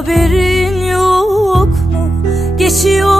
Haberin yok mu? Geçiyor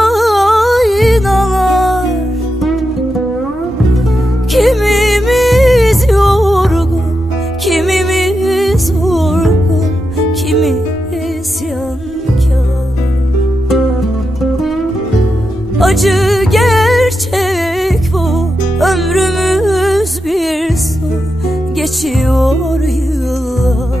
acı gerçek bu. Ömrümüz bir son geçiyor yıllar.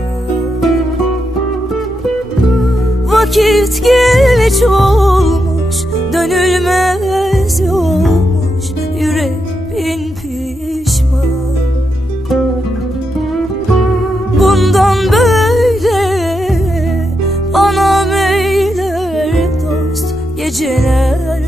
Vakit geç olmuş dönülmez yolmuş Yürek bin pişman. Bundan böyle anam eyler dost geceler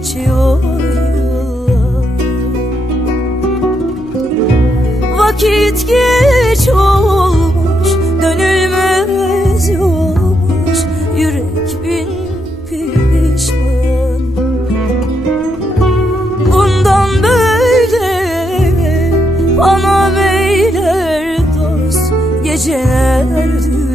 geçiyor yıllar. Vakit geçiyor.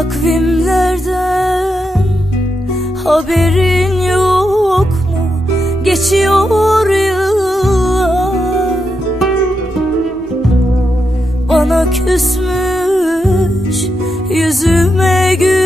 Takvimlerden haberin yok mu? Geçiyor yıllar Bana küsmüş yüzüme gül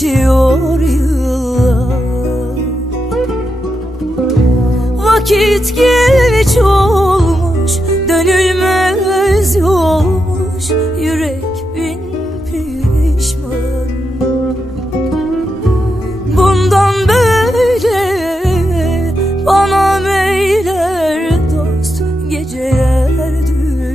te orio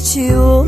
geçiyor.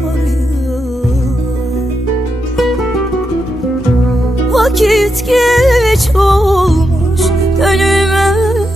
Vakit geç olmuş Gönlüm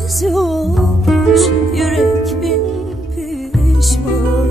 özüyormuş Yürek bin pişman.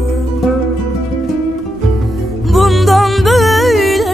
Bundan böyle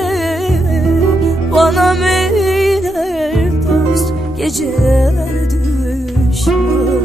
Bana meyler dost Geceler düşman.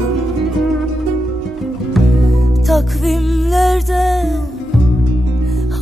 Takvim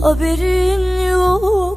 Haberin yok